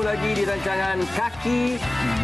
bertemu lagi di rancangan Kaki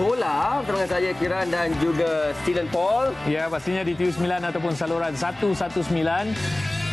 Bola bersama saya Kiran dan juga Steven Paul. Ya, pastinya di TV9 ataupun saluran 119.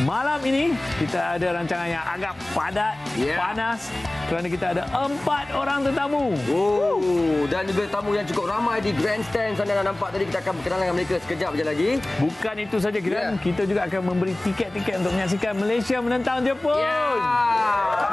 Malam ini kita ada rancangan yang agak padat, Ya. panas kerana kita ada empat orang tetamu. Oh, dan juga tamu yang cukup ramai di grandstand sana dah nampak tadi kita akan berkenalan dengan mereka sekejap je lagi. Bukan itu saja. Kiran, kita juga akan memberi tiket-tiket untuk menyaksikan Malaysia menentang Jepun. Kita,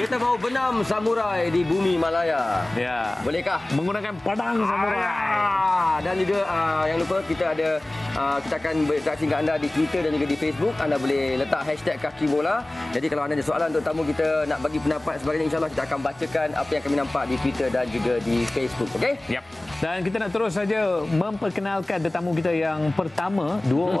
kita mau benam samurai di bumi Malaya. Ya. Bolehkah? Menggunakan padang samurai. Ah, dan juga uh, yang lupa kita ada uh, kita akan berinteraksi dengan anda di Twitter dan juga di Facebook. Anda boleh letak hashtag kaki bola. Jadi kalau anda ada soalan untuk tamu kita nak bagi pendapat sebagainya insyaAllah kita akan bacakan apa yang kami nampak di Twitter dan juga di Facebook. Okey? Yap. Dan kita nak terus saja memperkenalkan tetamu kita yang pertama, dua Hmm.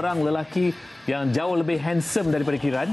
orang lelaki yang jauh lebih handsome daripada Kiran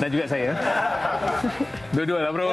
dan juga saya. Dua-dua lah bro.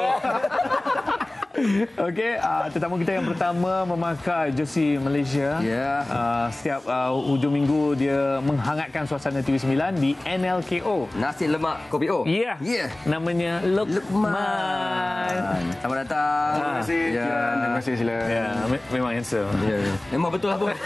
Okey, uh, tetamu kita yang pertama memakai jersey Malaysia. Ya. Uh, setiap uh, hujung minggu dia menghangatkan suasana TV9 di NLKO. Nasi lemak kopi O. Ya. Yeah. Namanya Lukman. Lukman. Selamat datang. Terima kasih, Ya. Kiran. Terima kasih, sila. Ya, me- memang handsome. Ya, ya. Memang betul lah pun.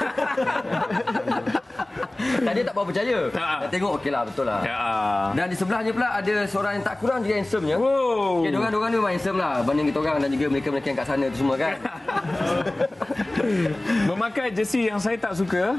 Tadi tak berapa percaya. Tak. Dah tengok okey lah betul lah. Ya. uh, Dan di sebelahnya pula ada seorang yang tak kurang juga handsome-nya. Wow. Okay, diorang-diorang ni memang handsome lah Banding kita orang dan juga mereka-mereka yang kat sana tu semua kan Memakai jersey yang saya tak suka.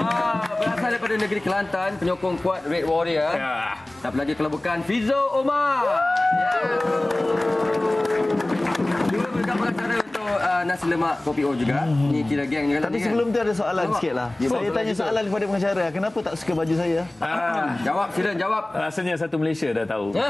ah, Berasal daripada negeri Kelantan Penyokong kuat Red Warrior Ya. Siapa lagi kalau bukan Fizo Omar nasi lemak kopi O juga Ni kira geng juga Tapi tadi sebelum kan? tu ada soalan Alamak. sikit lah. Ya, Saya betul, tanya betul. soalan kepada pengacara. Kenapa tak suka baju saya? ah, Jawab silakan jawab Rasanya satu Malaysia dah tahu.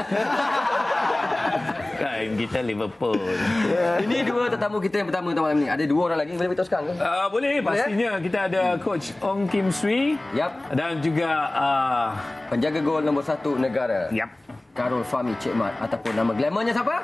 kan kita Liverpool. Ini dua tetamu kita yang pertama malam ni Ada dua orang lagi boleh beritahu sekarang ke? Uh, boleh, pastinya kita ada coach Ong Kim Sui Yap dan juga uh, Penjaga gol nombor satu negara yap. Karol Fahmi Cik Mat Ataupun nama glamournya siapa?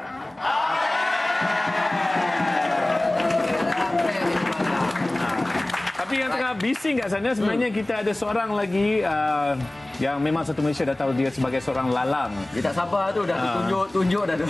Tapi yang tengah bising kat sana sebenarnya kita ada seorang lagi uh, yang memang satu Malaysia dah tahu dia sebagai seorang lalang. Dia tak sabar tu dah Ah. tunjuk-tunjuk dah tu.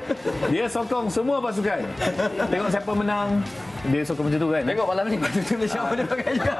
Dia sokong semua pasukan. Tengok siapa menang, dia sokong macam tu kan. Tengok malam ni baju tu Malaysia boleh pakai juga.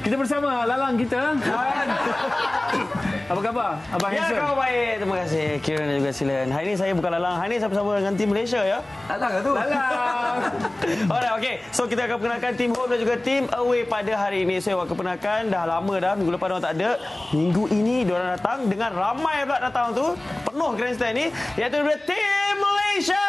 Kita bersama lalang kita. Apa khabar? Abang Ya, handsome. kau baik. Terima kasih Kieran dan juga Silen. Hari ini saya bukan lalang. Hari ini saya bersama dengan tim Malaysia ya. Alang ke tu? Lalang. Alright, okey. So kita akan perkenalkan tim home dan juga tim away pada hari ini. Saya akan perkenalkan dah lama dah minggu lepas orang tak ada. Minggu ini diorang datang dengan ramai pula datang tu. Penuh grandstand ni iaitu daripada tim Malaysia.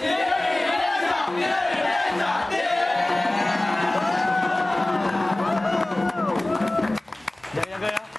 Jaga-jaga ya.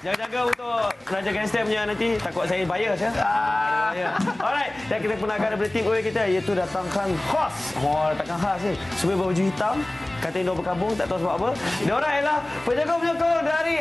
Jaga-jaga untuk Raja Grandstand punya nanti. Takut saya bias ya. Ah, ya. Alright. Dan kita penangkan daripada tim away kita iaitu datangkan khas. Oh, datangkan khas ni. Semua berbaju hitam. Kata Indo berkabung. Tak tahu sebab apa. Dia orang ialah penyokong-penyokong dari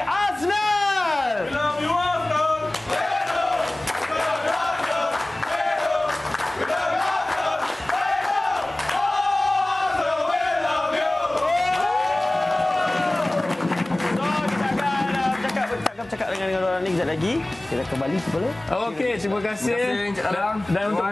Kita kembali kepala. Okey, terima kasih. Terima. Dan, dan untuk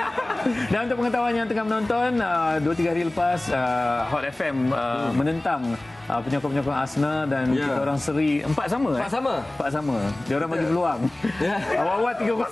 dan untuk pengetahuan yang tengah menonton, uh, dua tiga hari lepas uh, Hot FM uh, menentang uh, penyokong-penyokong Arsenal dan. Ya. kita orang seri empat sama Empat eh? sama? Empat sama. Dia orang bagi peluang. Ya. Awal-awal 3-0.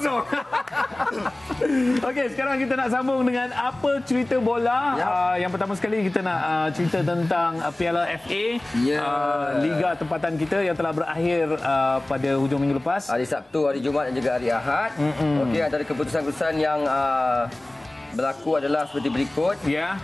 Okey, sekarang kita nak sambung dengan apa cerita bola. Ya. Uh, yang pertama sekali kita nak uh, cerita tentang uh, Piala FA. Ya. Uh, Liga tempatan kita yang telah berakhir uh, pada hujung minggu lepas. Hari Sabtu, hari Jumaat dan juga hari Ahad. Okey, antara keputusan-keputusan yang uh, berlaku adalah seperti berikut. Ya.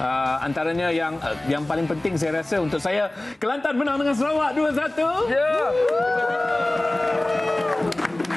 Uh, antaranya yang uh, yang paling penting saya rasa untuk saya Kelantan menang dengan Sarawak 2-1. Ya.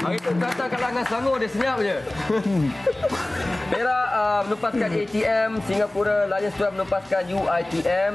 Hari itu kata kalangan Selangor dia senyap je. Perak uh, melepaskan ATM, Singapura Lions Club melepaskan UITM.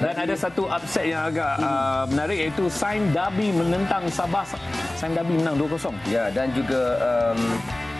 Dan ada satu upset yang agak uh, menarik iaitu Sain Dhabi menentang Sabah. Sain Dhabi menang 2-0. Ya, dan juga um,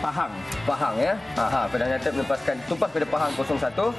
Pahang. Pahang ya. Aha, Padang United melepaskan tumpas kepada Pahang 0-1.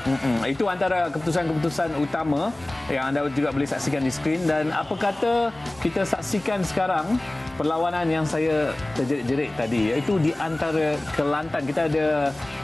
Mm-mm. Itu antara keputusan-keputusan utama yang anda juga boleh saksikan di skrin dan apa kata kita saksikan sekarang perlawanan yang saya terjerit-jerit tadi iaitu di antara Kelantan kita ada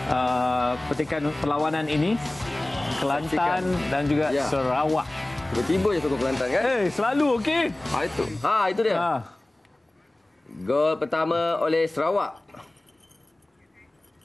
uh, petikan perlawanan ini Kelantan dan juga Ya. Sarawak. Tiba-tiba je sokong Kelantan kan? Eh, selalu okey. Ha itu. Ha itu dia. Ha. Gol pertama oleh Sarawak.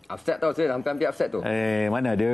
Upset tau Sir, hampir-hampir upset tu. Eh, mana ada.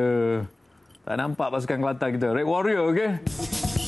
Tak nampak pasukan Kelantan kita. Red Warrior okey.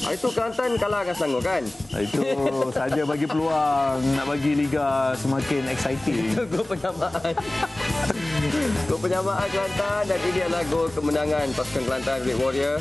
Ha itu Kelantan kalah dengan Selangor kan? Itu saja bagi peluang nak bagi liga semakin exciting. gol penyamaan. gol penyamaan Kelantan dan ini adalah gol kemenangan pasukan Kelantan Red Warrior.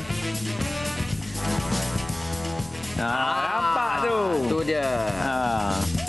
Nah, nampak tu. Tu dia. Ha,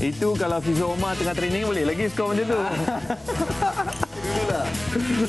itu kalau Fizo Omar tengah training boleh lagi skor macam tu.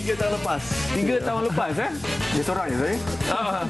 Tiga tahun lepas. Tiga tahun lepas eh. Dia seorang je saya. Ah,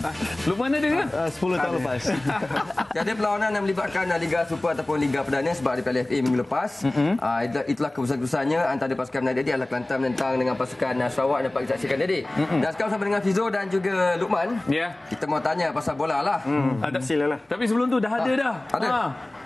Lukman ada ke? Uh, 10 tahun lepas. Tiada perlawanan yang melibatkan Liga Super ataupun Liga Perdana sebab di Piala FA minggu lepas. Mm-hmm. Uh, itulah, keputusan-keputusannya antara pasukan Menadi adalah Kelantan menentang dengan pasukan Sarawak dapat disaksikan tadi. Mm-hmm. Dan sekarang sama dengan Fizo dan juga Lukman. Ya. Kita mau tanya pasal bola lah. Mm. Ada Silalah. Tapi sebelum tu dah ada dah. ada. Ha,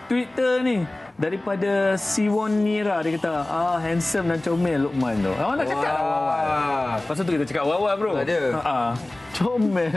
Twitter ni daripada Siwon Nira dia kata ah handsome dan comel Lukman tu. Awak nak cakap lah awal. Pasal tu kita cakap awal bro. Ada. Ha. Comel.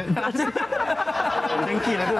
Dengki lah tu.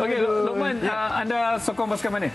Okey, Luk- Lukman, uh, anda sokong pasukan mana?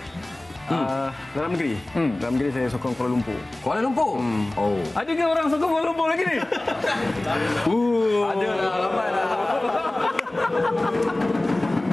Uh, dalam negeri. Hmm. Dalam negeri saya sokong Kuala Lumpur. Kuala Lumpur. Mm. Oh. Ada ke orang sokong Kuala Lumpur lagi ni? uh, Ada lah, ramai lah.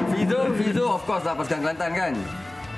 Fizo, Fizo of course lah pasukan Kelantan kan?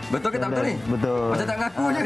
Betul ke tak betul ni? Betul. Macam tak ngaku je.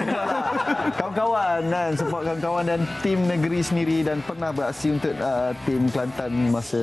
Kawan-kawan dan support kawan-kawan dan tim negeri sendiri dan pernah beraksi untuk uh, tim Kelantan masa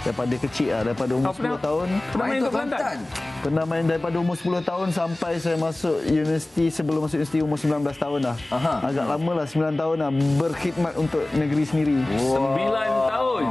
daripada kecil lah, daripada umur Oh, pernah- 10 tahun. Pernah main untuk Kelantan? Pernah main daripada umur 10 tahun sampai saya masuk universiti sebelum masuk universiti umur 19 tahun lah. Aha. Agak lama lah 9 tahun lah berkhidmat untuk negeri sendiri. Sembilan tahun.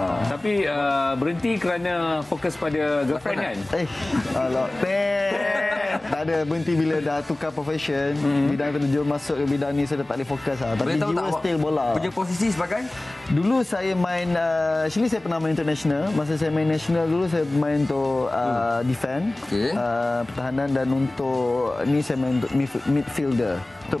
Tapi uh, berhenti kerana fokus pada girlfriend kan? Eh, alah, teh. Tak ada berhenti bila dah tukar profession. Hmm. Bidang terjun masuk ke bidang ni saya dah tak boleh fokus lah. Tapi Boleh jiwa tak still bola. Punya posisi sebagai? Dulu saya main, uh, actually saya pernah main international. Masa saya main national dulu saya main untuk uh, defend, Okey. uh, pertahanan dan untuk ni saya main untuk midf- midfielder. Untuk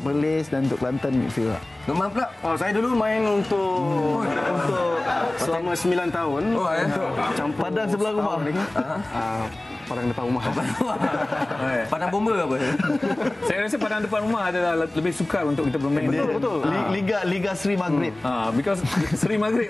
Perlis dan untuk Kelantan midfield. Lukman pula? Oh, saya dulu main untuk untuk selama 9 tahun. Oh, eh. Campur Padang sebelah rumah. Uh, padang depan rumah. Padang bomba apa? Saya rasa padang depan rumah adalah lebih sukar untuk kita bermain. Betul, dia. betul. Li- Liga Liga Sri Maghrib. Ah, because Seri Maghrib.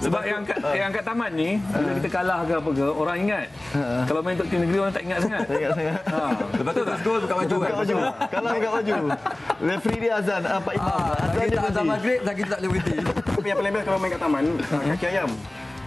Sebab yang kat, yang kat taman ni, bila kita kalah ke apa ke, orang ingat. Kalau main untuk tim negeri, orang tak ingat sangat. Saya ingat sangat. Ha. Lepas tu terus gol buka baju kan? Buka baju. Kalau buka baju. Referee dia azan. Ah, Pak Imam. Ah, azan kita dia tak berhenti. maghrib kita tak boleh berhenti. Tapi yang paling best kalau main kat taman, uh, kaki ayam.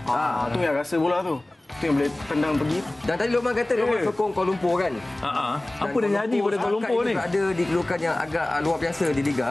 Ah, tu yang rasa bola tu. Tu yang boleh tendang pergi. Dan tadi Lukman kata Lukman Eh. sokong Kuala Lumpur kan? Ha, ha. Dan Apa dah jadi pada Kuala Lumpur ni? Ada di kedudukan yang agak ah, luar biasa di Liga.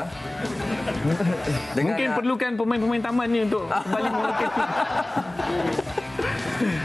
Dengan, Mungkin ah, perlukan pemain-pemain taman ni untuk kembali mengukir.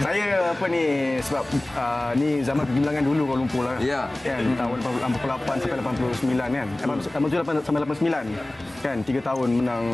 Saya apa ni sebab uh, ni zaman kegemilangan dulu Kuala Lumpur lah. Ya. Kan tahun 88 sampai 89 kan. Eh, 88 sampai 89 kan 3 tahun menang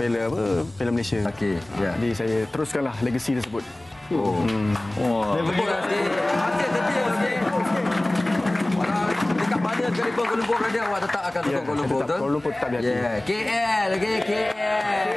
Piala apa? Piala Malaysia. Okey, ya. Jadi saya teruskanlah legasi tersebut. Oh. Wah. Hasil okey. Walau dekat mana sekalipun Kuala Lumpur berada awak tetap akan sokong Kuala Lumpur tetap betul? Kuala Lumpur tetap di hati. Yeah. KL, okey KL.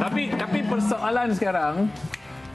Tapi tapi persoalan sekarang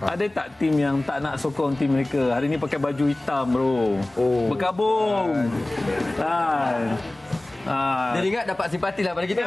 ada tak tim yang tak nak sokong tim mereka? Hari ni pakai baju hitam, bro. Oh. Berkabung. Kan. Ha. Dia ingat dapat simpati lah pada kita.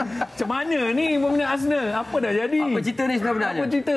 Macam mana ni peminat Arsenal? Apa dah jadi? Apa cerita ni sebenarnya? Apa cerita?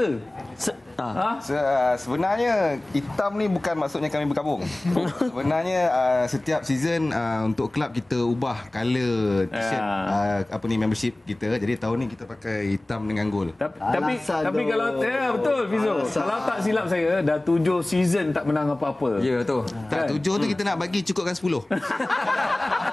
Ha? Se- uh, sebenarnya hitam ni bukan maksudnya kami berkabung. sebenarnya uh, setiap season uh, untuk kelab kita ubah color t-shirt Ya. uh, apa ni membership kita. Jadi tahun ni kita pakai hitam dengan gold. Tapi tapi, Alasan tapi kalau ya betul Fizo. Kalau tak silap saya dah tujuh season tak menang apa-apa. Ya, betul. Tak tujuh tu kita nak bagi cukupkan 10.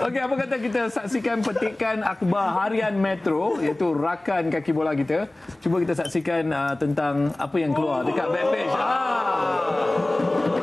Okey, apa kata kita saksikan petikan akhbar harian Metro iaitu rakan kaki bola kita. Cuba kita saksikan uh, tentang apa yang keluar dekat backpage. Ah.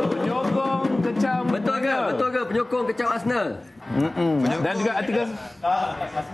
Penyokong kecam Betul ke? Betul ke? Penyokong kecam Arsenal. Dan juga artikel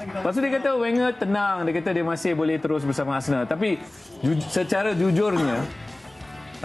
Lepas tu dia kata Wenger tenang Dia kata dia masih boleh terus bersama Arsenal Tapi ju, secara jujurnya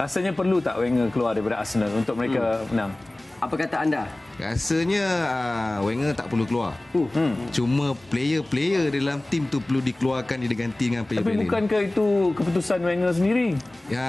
Rasanya perlu tak Wenger keluar daripada Arsenal Untuk mereka menang Apa kata anda? Rasanya uh, Wenger tak perlu keluar. Uh. Hmm. Cuma player-player dalam tim tu perlu dikeluarkan dia diganti dengan Tapi player-player. bukankah itu keputusan Wenger sendiri Ya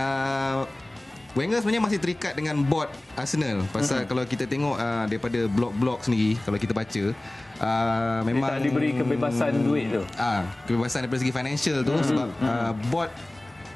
Wenger sebenarnya masih terikat dengan board Arsenal pasal mm-hmm. kalau kita tengok uh, daripada blog-blog sendiri kalau kita baca uh, Dia memang tak diberi kebebasan duit tu Ah, kebebasan daripada segi financial tu sebab uh, board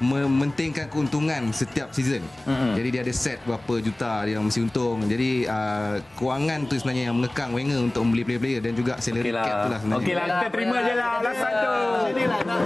mementingkan keuntungan setiap season. Mm-hmm. Jadi dia ada set berapa juta dia mesti untung. Jadi uh, kewangan tu sebenarnya yang mengekang Wenger untuk membeli player-player dan juga salary Okey cap tu lah lah sebenarnya. Okey lah kita terima je lah alasan tu Inilah nak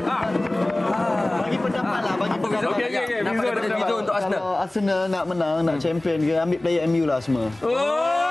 bagi pendapat lah, bagi pendapat. Okey, okey, daripada ada Fizo pendapat. untuk Arsenal. Kalau Arsenal nak menang, nak champion ke, ambil player MU lah semua. Oh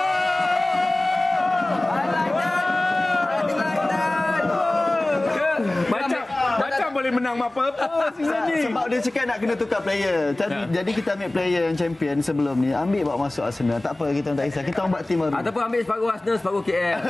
Macam Macam boleh menang apa-apa season ni Sebab dia cakap nak kena tukar player. Jadi, jadi kita ambil player yang champion sebelum ni, ambil bawa masuk Arsenal. Tak apa, kita tak kisah. Kita orang buat tim baru. Ataupun ambil separuh Arsenal, separuh KL.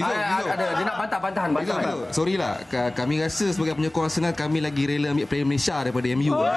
Ah, ada dia nak bantah-bantahan, Fizo, bantahan. Fizo. Sorry lah, Ka- kami rasa sebagai penyokong Arsenal kami lagi rela ambil player Malaysia daripada MU. Oh.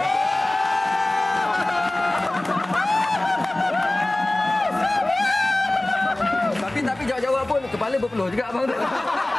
Tapi tapi jawab-jawab pun kepala berpeluh juga abang tu.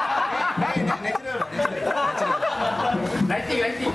Lighting, lighting.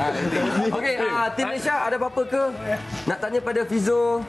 Okey, uh, tim Malaysia ada apa-apa ke? Nak tanya pada Fizo?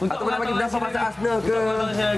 Untuk Atau nak bagi pendapat pasal Arsenal ke?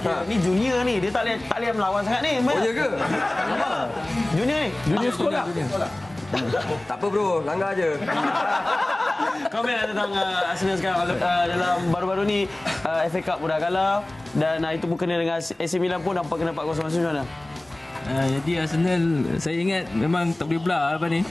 Ha. Ni junior ni, dia tak boleh tak boleh melawan sangat ni. Oh, ya ke? Junior ni. Junior sekolah Tak apa bro, langgar je. Komen lah tentang uh, Arsenal sekarang uh, dalam baru-baru ni uh, FA Cup pun dah kalah dan uh, itu pun kena dengan AC Milan pun nampak kena 4-0 macam mana? Uh, jadi Arsenal saya ingat memang tak boleh belah apa ni.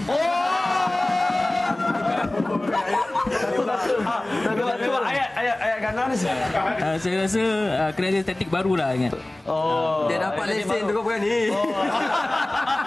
Cuba, cuba ayat ayat ayat ganas. Uh, saya rasa uh, kena ada taktik baru lah ingat. Oh. Dia dapat lesen tu kau berani.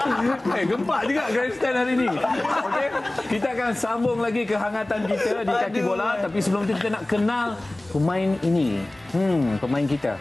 Eh gempak juga grandstand hari ni Okey Kita akan sambung lagi kehangatan kita di kaki bola Tapi sebelum itu kita nak kenal pemain ini Hmm, pemain kita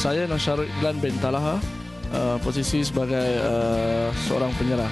Saya Nasyarul Iklan bin Talaha uh, Posisi sebagai uh, seorang penyerang.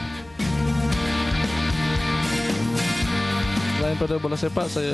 Selain pada bola sepak Saya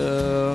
uh,